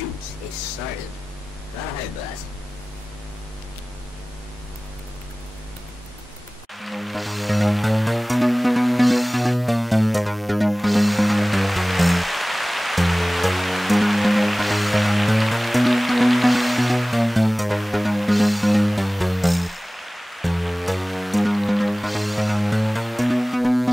Shoot, it started. Alright, boss.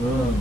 Hum.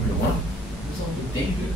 Wait, what? Where's all the David?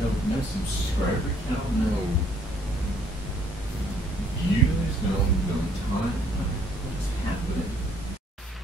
No, no subscriber count, no views, no, no time. What's happening?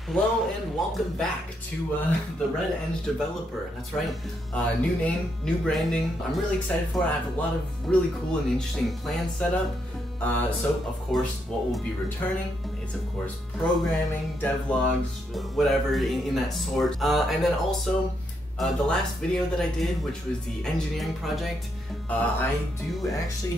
Hello and welcome back to uh, the RedEng Developer. That's right, uh, new name, new branding. I'm really excited for it. I have a lot of really cool and interesting plans set up. Uh, so of course, what will be returning is of course programming, devlogs, whatever in, in that sort. Uh, and then also uh, the last video that I did, which was the engineering project, uh, I do actually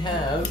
have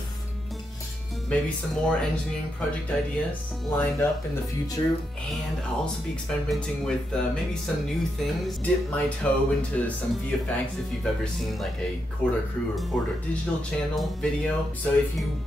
maybe some more engineering project ideas lined up in the future and I'll also be experimenting with uh, maybe some new things dip my toe into some VFX if you've ever seen like a Corridor Crew or Corridor Digital channel video so if you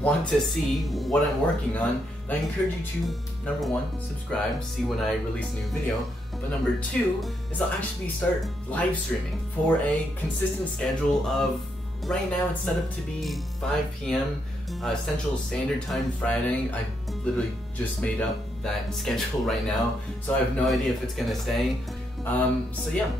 want to see what I'm working on I encourage you to number one subscribe see when I release a new video but number two is I'll actually start live streaming for a consistent schedule of right now it's set up to be 5 p.m. Uh, Central Standard Time Friday. I literally just made up that schedule right now, so I have no idea if it's gonna stay. Um, so yeah,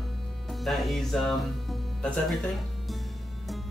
that is um, that's everything.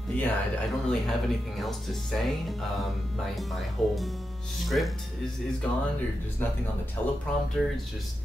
Yeah, I, I, don't really have anything else to say. Um, my my whole script is is gone. there's nothing on the teleprompter. It's just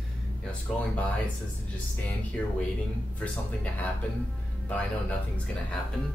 you know scrolling by. It says to just stand here waiting for something to happen, but I know nothing's gonna happen.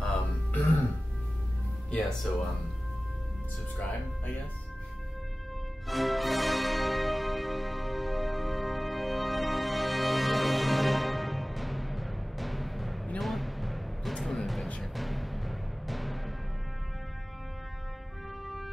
Um, yeah, so um, subscribe, I guess.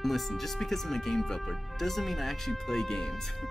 Listen, just because I'm a game developer doesn't mean I actually play games.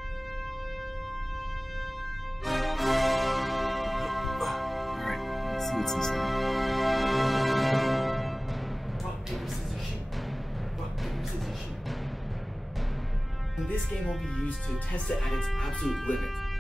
This game will be used to test it at its absolute limit.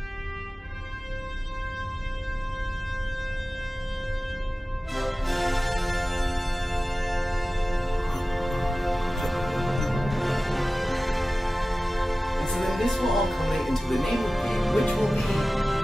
And then this will all culminate into the the game, which will be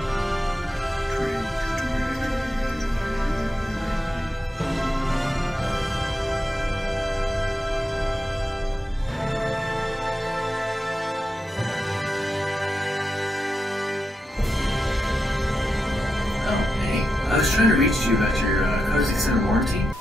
I was trying to reach you about your uh, Codex Extended warranty.